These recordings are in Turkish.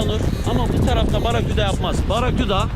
dayanır ama bu tarafta baraküda yapmaz. Baraküda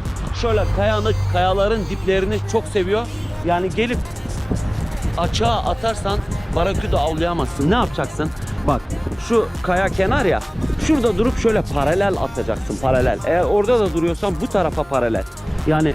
şöyle kayanık kayaların diplerini çok seviyor. Yani gelip açığa atarsan baraküda avlayamazsın. Ne yapacaksın? Bak şu kaya kenar ya. Şurada durup şöyle paralel atacaksın paralel. Eğer orada da duruyorsan bu tarafa paralel. Yani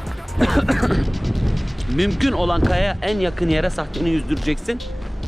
mümkün olan kaya en yakın yere sahtini yüzdüreceksin.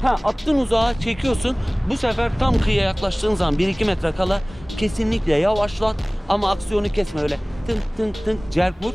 Ha attın uzağa çekiyorsun. Bu sefer tam kıyıya yaklaştığın zaman 1-2 metre kala kesinlikle yavaşlat ama aksiyonu kesme öyle tınk tınk tınk cerk vur.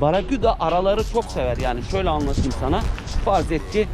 Baraküda araları çok sever yani şöyle anlatayım sana. Farz et ki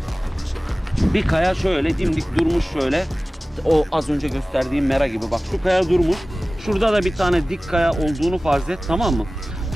bir kaya şöyle dimdik durmuş şöyle. O az önce gösterdiğim mera gibi bak şu kaya durmuş. Şurada da bir tane dik kaya olduğunu farz et tamam mı?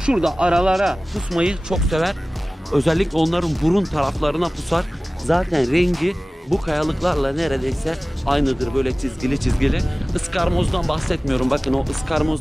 Şurada aralara pusmayı çok sever. Özellikle onların burun taraflarına pusar. Zaten rengi bu kayalıklarla neredeyse aynıdır böyle çizgili çizgili. Iskarmozdan bahsetmiyorum. Bakın o ıskarmoz